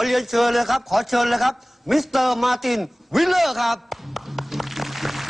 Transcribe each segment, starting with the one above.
อเรียนเชิญเลยครับ ขอเชิญเลยครับ มิสเตอร์มาร์ตินวิลเลอร์ครับ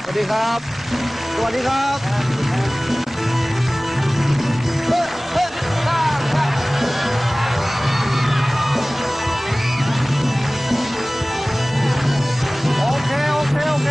สวัสดีครับ สวัสดีครับเฮ้ยเฮ้ยโอเคโอเคโอเค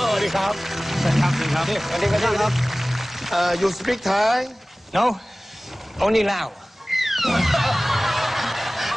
สวัสดีครับครับครับ สวัสดีครับครับเอ่อ you speak Thai No, only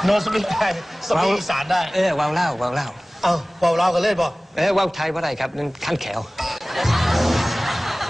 Lao. no speak Thai สปีกอีสานได้ เออว้าวเล่าว้าวเล่าเอ้าเบาเรากันเล่นป่ะเออว้าวไทยว่าไรครับนั่นขั้นแขว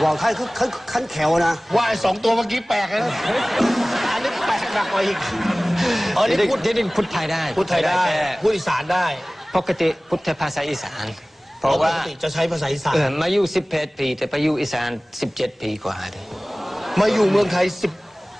ว่าวไทยคือขั้นขั้นแขวนะว่าไอ้สองตัวเมื่อกี้แปลกเลยนะอันนี้แปลกหนักกว่าอีกอ๋อนี่พูดเดี๋ยวนี้พูดไทยได้พูดไทยได้แค่พูดอีสานได้ ปกติพุทธภาษาอีสานเพราะปว่ากติจะใช้ภาษาอีสานเออมาอยู่18ปี แต่ไปอยู่อีสาน17ปีกว่าเลยมาอยู่เมืองไทย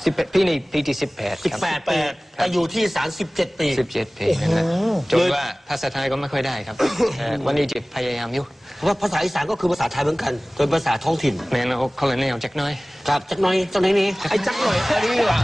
10 18ปีนี่ปีที่18ครับ 18ปีแต่อยู่ที่อีสาน17ปี17ปีนั่นแหละจนว่าภาษาไทยก็ไม่ค่อยได้ครับเออวันนี้จะพยายามอยู่เพราะว่าภาษาอีสานก็คือภาษาไทยเหมือนกันเป็นภาษาท้องถิ่น แม่นเอาคอลเนลจักหน้อย ครับจักหน้อยจักหน้อยนี้ไอ้จักหน่อยอันนี้ดีกว่า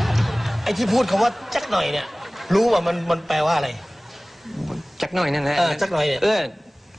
ไอ้ที่พูดคำว่าจักหน่อยเนี่ย รู้ว่ามันมันแปลว่าอะไร จักหน้อยนั่นแหละเออจักหน่อยเนี่ย เออ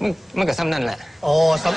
มันมันก็ซ้ำนั่นแหละอ๋อสำ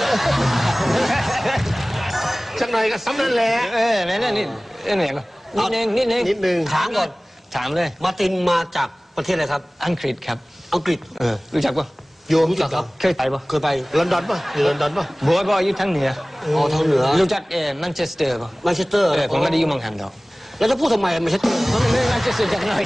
จักหน่อยก็ซ้ำนั่นแหละ เออแม่นั่นนี่เออเนี่ยก็ นิดนึงนิดนึงนิดนึงถามก่อน ถามเลย มาร์ตินมาจากประเทศอะไรครับ อังกฤษครับ อังกฤษเออรู้จักปะโยมรู้จักครับ เคยไปปะเคยไปลอนดอนป่ะอยู่ลอนดอนป่ะบัวบอยอยู่ทางเหนืออ๋อทางเหนือรู้จักเออแมนเชสเตอร์ปะแมนเชสเตอร์เออผมไม่ได้อยู่เมืองหันดอกแล้วจะพูดทำไมแมนเชสเตอร์มันไม่แมนเชสเตอร์จักหน่อย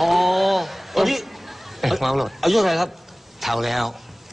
อ๋อตอนนี้เออเมาโหลดอายุเท่าไหร่ครับเท่าแล้ว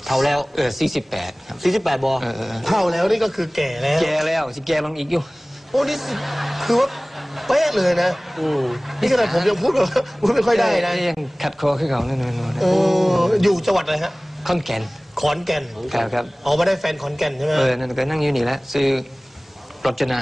เท่าแล้วเออ48ครับ48บอเออเออเออเท่าแล้วนี่ก็คือแก่แล้ว แกแล้วสิแกลงอีกอยู่โอ้นี่สิคือว่า เป๊ะเลยนะอืมนี่ขนาดผมยังพูดแบบพูดไม่ค่อยได้นะเออยังขัดคอขึ้นเขานั่นนั่นนั่นเอออยู่จังหวัดอะไรฮะคอนแก่นขอนแก่นครับครับออกมาได้แฟนขอนแก่นใช่ไหมเออนั่นก็นั่งอยู่นี่แหละซื้อรจนา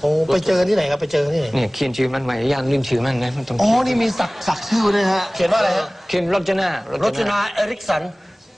โอ้ไปเจอกันที่ไหนครับไปเจอกันที่ไหนเนี่ยเขียนชื่อมันไว้ย่านลืมชื่อมันนะมันต้องอ๋อนี่มีสักสักชื่อด้วยฮะเขียนว่าอะไรฮะเขียนรจนารจนาเอริกสัน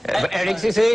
เออเอริกซื้อ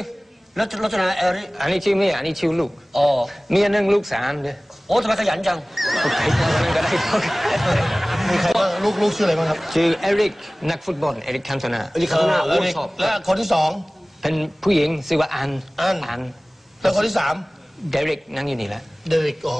รจรจนาเอริกๆอันนี้ชื่อเมียอันนี้ชื่อลูกอ๋อเมียหนึ่งลูกสามเด้อโอ้ทำไมขยันจังใครจะมัน ก็ได้เท่ากันมีใครบ้างลูกลูกชื่ออะไรบ้างครับชื่อเอริกนักฟุตบอลเอริกคันโตนาเอริกข้างหน้าโอ้เออชอบแล้วคนที่สองเป็นผู้หญิงชื่อว่าอันอันอันแล้วคนที่สามเดริกนั่งอยู่นี่แหละเดริกอ๋อ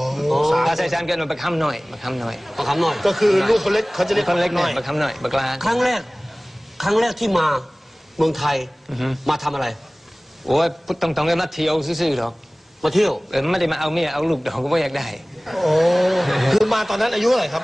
สามภาษาอีสานกันมาบักคำหน่อยบักคำหน่อยมาคำหน่อย ก็คือลูกคนเล็กเขาจะเรียกคนเล็กหหน่น่ออยยบักคำหน่อยบักลาครั้งแรก ครั้งแรกที่มาเมืองไทยมาทำอะไรโอ้ยพูดตรงๆเลยมาเที่ยวซื่อๆหรอกมาเที่ยวเออไม่ได้มาเอาเมียเอาลูกดอกก็ไม่อยากได้ โอ้คือมาตอนนั้นอายุเท่าไหร่ครับ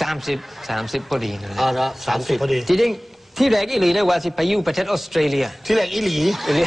30 30พอดีนั่นแหละอ่าละสามสิบพอดีจริงๆที่แรกอีหลีได้ว่าสิไปอยู่ประเทศออสเตรเลียที่แรกอีหลี อีหลี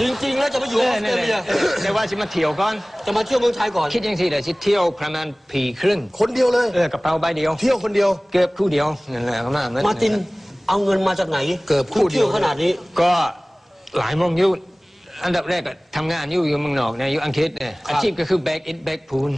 จริง ๆ แล้วจะมาอยู่ออสเตรเลียแต่ว่าสิมาเที่ยวก่อน จะมาเที่ยวเมืองไทยก่อน คิดยังสิเดี๋ยวสิเที่ยวประมาณปีครึ่งคนเดียวเลย เออกระเป๋าใบเดียว เที่ยวคนเดียว เกือบคู่เดียวนั่นแหละก็มาเหอนมาร์ตินเอาเงินมาจากไหนเกือบคู่เดียวเที่ยวขนาดนี้ ก็หลายโมงอยุ่ อันดับแรกก็ทำงานอยู่อยู่เมืองนอกเนี่ยอยู่อังกฤษเนี่ยอาชีพก็คือแบกอิฐแบกปูน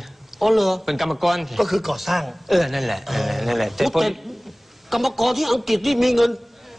อ๋อเหรอเป็นกรรมกรก็คือก่อสร้างเออนั่นแหละนั่นแหละนั่นแหละแต่แต่ผมกรรมกรที่อังกฤษนี่มีเงิน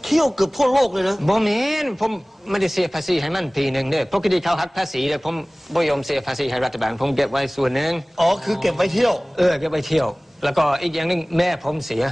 เที่ยวเกือบทั่วโลกเลยนะบ่แม่นผมไม่ได้เสียภาษีให้มันปีหนึ่งเด้อปกติเขาหักภาษีแต่ผมบ่ยอมเสียภาษีให้รัฐบาลผมเก็บไว้ส่วนหนึ่งอ๋อคือเก็บไว้เที่ยว เออเก็บไว้เที่ยว แล้วก็อีกอย่างหนึงแม่ผมเสีย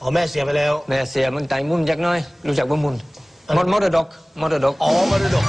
อ๋อแม่เสียไปแล้ว แม่เสียมันตายมุ่นจักหน้อย รู้จักว่ามุนมดมรดกมรดก อ๋อมรดก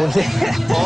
มุนสิอ๋อ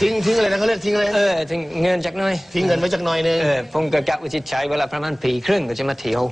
ทิ้งทิ้งอะไรนะเขาเรียกทิ้งอะไรเออถึงเงินจักหน้อยทิ้งเงินไว้จากหน่อยนึงเออผมก็กะว่าจะใช้เวลาประมาณปีครึ่งก็จะมาเที่ยว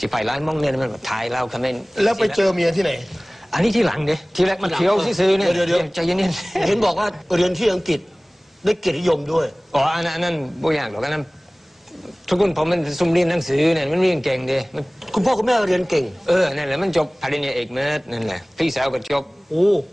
สิไปร้านมองเนี่ยมันแบบถ่ายเราคอมเมนต์แล้วไปเจอเมียที่ไหน อันนี้ที่หลังเด้ทีแรกมาเที่ยวซื้อๆเนี่ยเดี๋ยวเดี๋ยว ใจเย็นเห็นบอกว่าเรียนที่อังกฤษได้เกียรตินิยมด้วยๆอ๋ออันนั้นอันนั้นบ่อยากหรอกอันนั้นทุกคนผมมันซุ่มเรียนหนังสือเนี่ยมันเรียนเก่งเด้มันคุณพ่อคุณแม่เรียนเก่ง เออนั่นแหละมันจบปริญญาเอกมานั่นแหละพี่สาวก็จบโอ้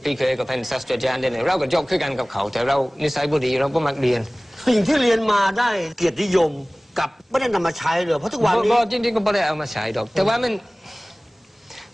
พี่เคยก็เป็นศาสตราจารย์เนี่ยเราก็จบคือกันกับเขา แต่เรานิสัยบ่ดีเราก็มักเรียน สิ่งที่เรียนมาได้เกียรตินิยมกับไม่ได้นำมาใช้เลยเพราะทุกวันนี้ก็จริงๆก็ไม่ได้เอามาใช้ดอก แต่ว่ามัน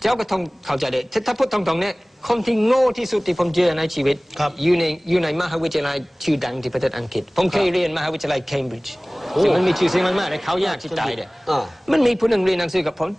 เจ้าก็ต้องเข้าใจได้ถ้าถ้าพูดตรงๆเนี่ยคนที่โง่ที่สุดที่ผมเจอในชีวิตครับอยู่ในอยู่ในมหาวิทยาลัยชื่อดังที่ประเทศอังกฤษ ผมเคยเรียนมหาวิทยาลัยเคมบริดจ์ซึ่งมันมีชื่อเสียงมากๆในเขายากที่ตายเนี่ยอ่ามันมีผู้หนึ่งเรียนหนังสือกับผม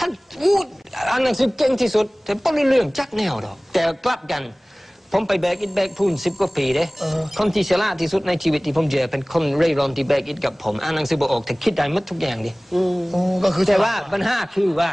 ท่านพูดอ่านหนังสือเก่งที่สุด แต่ป้อนเรื่องจักแนวดอก แต่กลับกัน ผมไปแบกอิฐแบกพูนสิบกว่าปีเด้เออคนที่ฉลาดที่สุดในชีวิตที่ผมเจอเป็นคนเร่ร่อนที่แบกอิฐกับผมอ่านหนังสือบอกออกแต่คิดได้หมดทุกอย่างดิอ๋อก็คือแต่ว่าปัญหาคือว่า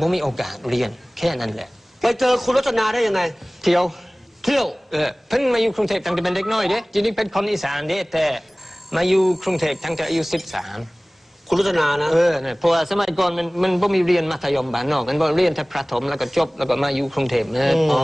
บ่มีโอกาสเรียนแค่นั้นแหละ ไปเจอคุณรจนาได้ยังไง เที่ยวเที่ยวเออเพิ่งมาอยู่กรุงเทพตั้งแต่เป็นเด็กน้อยเด้จริงๆเป็นคนอีสานเด้แต่มาอยู่กรุงเทพตั้งแต่อายุ13 คุณรจนานะ เออเนี่ยเพราะว่าสมัยก่อนมันมันบ่มีเรียนมัธยมบ้านนอก มันบ่เรียนแต่ประถมแล้วก็จบแล้วก็มาอยู่กรุงเทพเนี่ยอ๋อ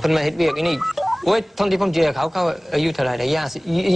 เพิ่นมาเฮ็ดเวียกอันนี้โอ้ยตอนที่ผมเจอเขาเขาอายุเท่าไหร่ได้ย่า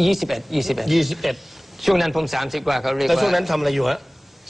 ยี่สิบเอ็ดยี่สิบเอ็ดยี่สิบเอ็ดช่วงนั้นผมสามสิบกว่าเขาเรียกแล้วว่าช่วงนั้นทำอะไรอยู่ฮะ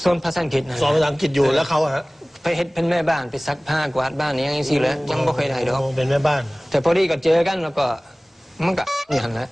สอนภาษาอังกฤษนะสอนภาษาอังกฤษอยู่แล้วเขาอะฮะไปเฮ็ดเป็นแม่บ้านไปซักผ้ากวาดบ้านนี่ยังสิเลยยังบ่เคยได้ดอกโเป็นแม่บ้าน แต่พอดีก็เจอกันแล้วก็มันก็นี่หันแหละ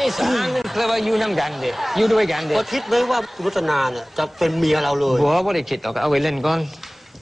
ภาษาอีสานนั่นแปลว่าอยู่นำกันเด้อยู่ด้วยกันเด้ก็คิดไหมว่าคุณรจนาเนี่ยจะเป็นเมียเราเลยบัวบ่ได้คิดหรอกเอาไว้เล่นก่อน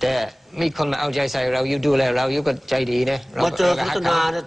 แต่มีคนมาเอาใจใส่เราอยู่ดูแลเราอยู่ก็ใจดีนะมาเจอก็คุณรหัจกนาเนี่ย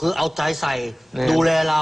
คือเอาใจใส่ดูแลเรา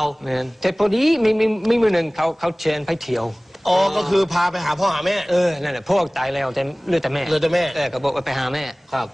แต่พอดีมีมีมีมือหนึ่งเขาเขาเชิญไปเที่ยวอ๋อก็คือพาไปหาพ่อหาแม่เออนั่นแหละพวกตายแล้วแต่เหลือแต่แม่เหลือแต่แม่เออก็บอกว่าไปหาแม่ครับ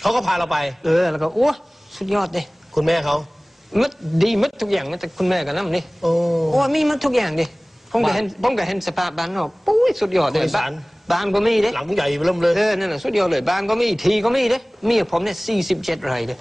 เขาก็พาเราไป เออแล้วก็โอ้สุดยอดเลยคุณแม่เขา มัดดีมัดทุกอย่างมัดแต่คุณแม่กับน้ำนี่โอ้ โอ้มีมัดทุกอย่างดิผมก็บ้านเห็นผมก็เห็นสภาพบ้านนอกปุ้ยสุดยอดเลยคนอีสาน บ้านก็มีเด้หลังผู้ใหญ่เริ่มเลย เออนั่นแหละสุดยอดเลยบ้านก็มีทีก็มีเด้เมียผมเนี่ยสี่สิบเจ็ดไร่เด้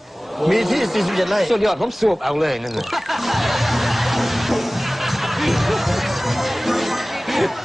มีที่ 47 ไร่สุดยอดผมสูบเอาเลยนั่นแหละ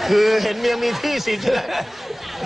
คือเห็นเมียมีที่สิใช่ไหม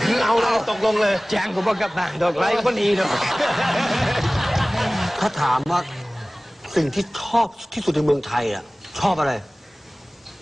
คือเอาเลยตกลงเลยจ้างก็บอกกลับบ้านดอกไม้ก็ดีดอกถ้าถามว่า สิ่งที่ชอบที่สุดในเมืองไทยอะชอบอะไร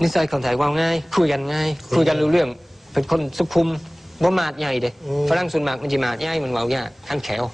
นิสัยคนไทยว่าง่าย คุยกันง่าย คุยกันรู้เรื่อง เป็นคนสุขุมบ่มาดใหญ่เด้อืมฝรั่งส่วนมากมันจะมาดใหญ่มันเว้ายากขันแขว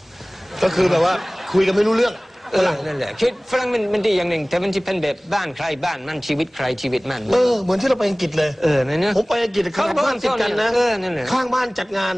ก็คือแบบว่าคุยกันไม่รู้เรื่องเออนั่นแหละคือฝรั่งมันมันดีอย่างหนึ่ง แต่มันจะเป็นแบบบ้านใครบ้านมันชีวิตใครชีวิตมัน เออเหมือนที่เราไปอังกฤษเลยเออนั่นเนอะผมไปอังกฤษขนาดบ้านติดกันนะเออนั่นแหละข้างบ้านจัดงาน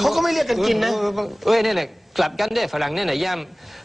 เขาก็ไม่เรียกกันกินนะเออเอ้ยนี่นแหละกลับกันได้ฝรั่งเนี่ยนะย่าม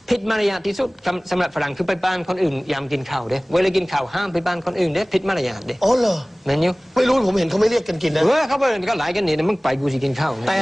ผิดมารยาทที่สุดสำสำหรับฝรั่งคือไปบ้านคนอื่นยามกินข้าวเด้เวลากินข้าวห้ามไปบ้านคนอื่นเด้ผิดมารยาทเด้อ๋อเหรอแม่นอยู่ไม่รู้ผมเห็นเขาไม่เรียกกันกินนะ เออเขาไปก็หลายกันนี่นะมึงไปกูสิกินข้าวนะแต่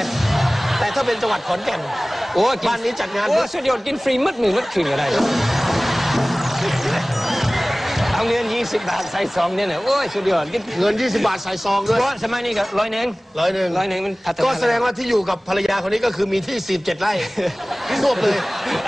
แต่ถ้าเป็นจังหวัดขอนแก่น โอ้ยกิบ้านนี้จัดงาน โอ้ยสุดยอดกินฟรีมัดมือมัดคืนก็ได้ เอาเงิน20 บาทใส่ซองเนี่ยนะโอ้ยสุดยอดกินเงิน 20 บาทใส่ซองด้วยเพราะสมัยนี้ก็ร้อยหนึ่งร้อยหนึ่งร้อยหนึ่งมันพัฒนาก็แสดงว่าที่อยู่กับภรรยาคนนี้ก็คือมีที่ 47 ไร่รวบเลย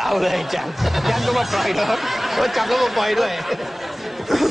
เอาเลยจังยังก็มาปล่อยดอกก็จับแล้วก็ปล่อยด้วย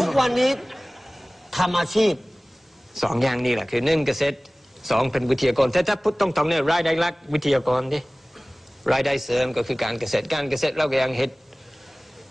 ทุกวันนี้ทำอาชีพสองอย่างนี้แหละคือหนึ่งเกษตรสองเป็นวิทยากรแต่ถ้าพูดตรงๆเนี่ยรายได้หลักวิทยากรดิรายได้เสริมก็คือการเกษตรการเกษตรเราก็ยังเห็ด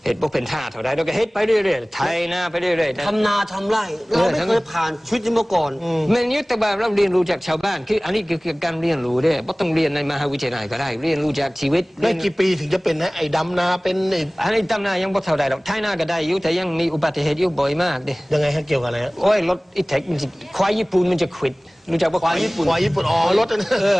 เห็ดพวกเป็นท่าเท่าไรเราก็เห็ดไปเรื่อยๆไทยนาไปเรื่อยๆนะทำนาทำไร่เราไม่เคยผ่านชีวิตนี้มาก่อนมันยุทธบาเราเรียนรู้จากชาวบ้านคืออันนี้คือการเรียนรู้เด้ไม่ต้องเรียนในมหาวิทยาลัยก็ได้ เรียนรู้จากชีวิตได้เรียนกี่ปีถึงจะเป็นนะไอ้ดำนาเป็นไอ้อันนี้ตำนายังบ่เท่าใดหรอกไทยนาก็ได้อยู่แต่ยังมีอุบัติเหตุอยู่บ่อยมากเด้ยังไงฮะเกี่ยวกับอะไรฮะโอ้ยรถอีแท็กมันจะควายญี่ปุ่นมันจะขวิด รู้จักว่าควายญี่ปุ่นควายญี่ปุ่นอ๋อรถนะเออ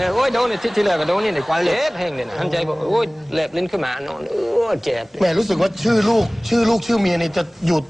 เนี่ยโอ้ยโดนเนี่ยที่ที่แรกก็โดนนี่เนี่ยควายเล็บแห้งเลยนะหันใจบอกโอ้ยเล็บลิ้นขึ้นมานอนเออเจ็บแหม่รู้สึกว่าชื่อลูกชื่อลูกชื่อเมียนี่จะหยุด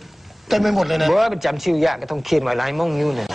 เต็มไปหมดเลยนะบอกว่าจำชื่อยากก็ต้องเขียนไว้ลายมงอยู่เนี่ย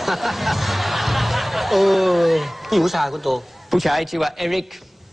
เออพี่ผู้ชายคนโตผู้ชายชื่อว่าเอริก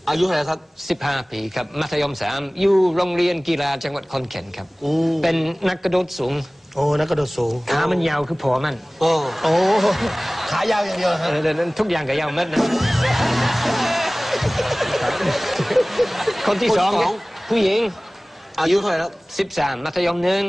อายุเท่าไหร่ครับ 15 ปีครับ มัธยมสามอยู่โรงเรียนกีฬาจังหวัดขอนแก่นครับอืมเป็นนักกระโดดสูง โอ้นักกระโดดสูงขามันยาวคือพอมันโอ้โอ้ขายาวอย่างเดียวเอฮะอเดี๋ยวนั้นทุกอย่างก็ยาวหมัดนะ คนที่สองเนี่ยผู้หญิงอายุเท่าไหร่แล้ว13มัธยมหนึ่ง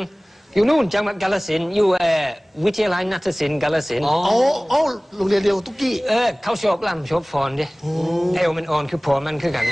อยู่นู่นจังหวัดกาฬสินธุ์อยู่เอ่อวิทยาลัยนาฏศิลป์กาฬสินธุ์อ๋อโอ้โอ้โรงเรียนเดียวตุ๊กกี้เออเขาชอบลำชอบฟอนดิเอวมันอ่อนคือผัวมันคือกัน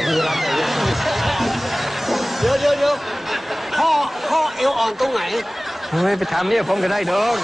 เดี๋ยวเดี๋ยวเดี๋ยวพ่อพ่อเอวอ่อนตรงไหน เฮ้ยไปทำเนี่ยผมก็ได้ดอก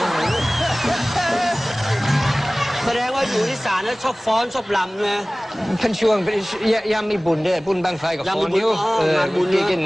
แสดงว่าอยู่ที่ศาลแล้วชอบฟ้อนชอบลำไงเป็นช่วงเป็นยยามมีบุญเด้อบุญบางไฟกับยามฟมีอนบุญอยู่อ๋อเอองานบุญกินนะกิน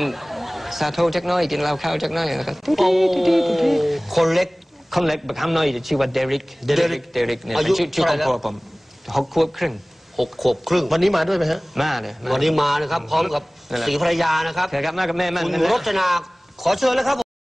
สาโทจักหน้อยกินเหล้าข้าวจักหน้อยแล้วก็ตุ๊ดโอ้ตุ๊ดตุ๊ดตุ๊ดตุ๊ดคนเล็กคนเล็กบักคำน้อยชื่อว่าเดริกเดริกเดริกเนี่ยอายุชื่อชื่อขเท่าองไหร่แล้วพ่อผมหกขวบครึ่งหกขวบครึ่งวันนี้มาด้วยไหมฮะมาเลยมาวันนี้มานะครับพร้อมกับนั่นแหละสีภรรยานะครับใช่ครับมากับแม่มันคุณนั่นแหละรจนาขอเชิญเลยครับ